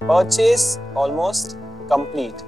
Purchase almost complete.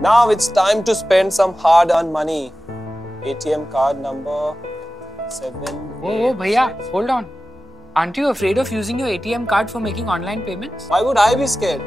Now it's time to spend some hard earned money. ATM card number 7. Whoa, whoa, bhaiya, hold on. Aren't you afraid of using your ATM card for making online payments? Why would I be scared?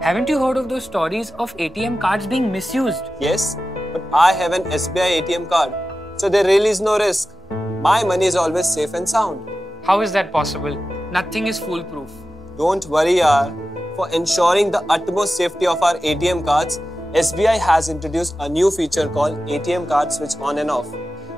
Haven't you heard of those stories of ATM cards being misused? Yes, but I have an SBI ATM card, so there really is no risk. My money is always safe and sound. How is that possible? Nothing is foolproof. Don't worry, yaar. For ensuring the utmost safety of our ATM cards, SBI has introduced a new feature called ATM card switch on and off.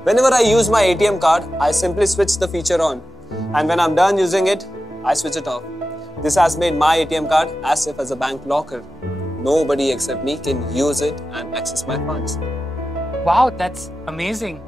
Whenever I use my ATM card, I simply switch the feature on. And when I'm done using it, I switch it off. This has made my ATM card as safe as a bank locker. Nobody except me can use it and access my funds. Wow, that's amazing.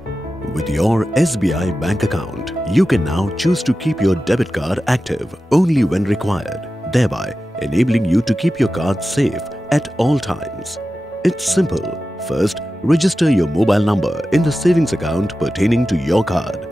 With your SBI bank account, you can now choose to keep your debit card active only when required, thereby enabling you to keep your card safe at all times. It's simple. First, register your mobile number in the savings account pertaining to your card.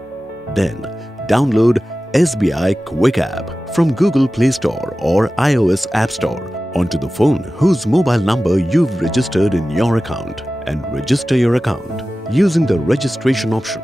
Then, download SBI Quick App from Google Play Store or iOS App Store onto the phone whose mobile number you've registered in your account and register your account using the registration option.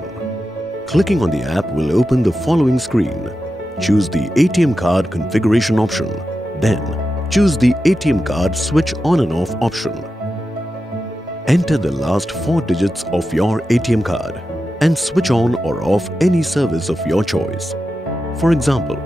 Clicking on the app will open the following screen. Choose the ATM card configuration option. Then, choose the ATM card switch on and off option. Enter the last four digits of your ATM card and switch on or off any service of your choice. For example,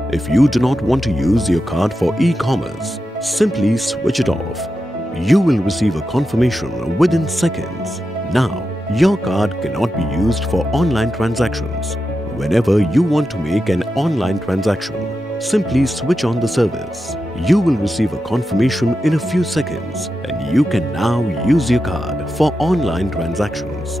if you do not want to use your card for e-commerce, simply switch it off. You will receive a confirmation within seconds. Now, your card cannot be used for online transactions. Whenever you want to make an online transaction, simply switch on the service. You will receive a confirmation in a few seconds and you can now use your card for online transactions.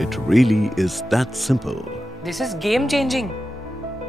It really is that simple. This is game changing.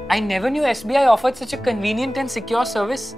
I never knew SBI offered such a convenient and secure service.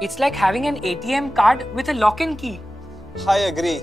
It's like having an ATM card with a lock and key. I agree.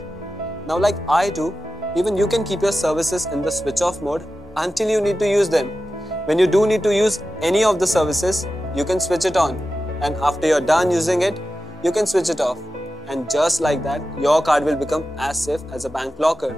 Now, like I do, even you can keep your services in the switch off mode until you need to use them. When you do need to use any of the services, you can switch it on. And after you're done using it, you can switch it off. And just like that, your card will become as safe as a bank locker.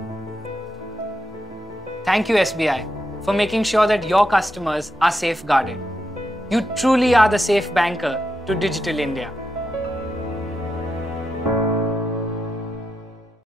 Thank you, SBI, for making sure that your customers are safeguarded. You truly are the safe banker to digital India.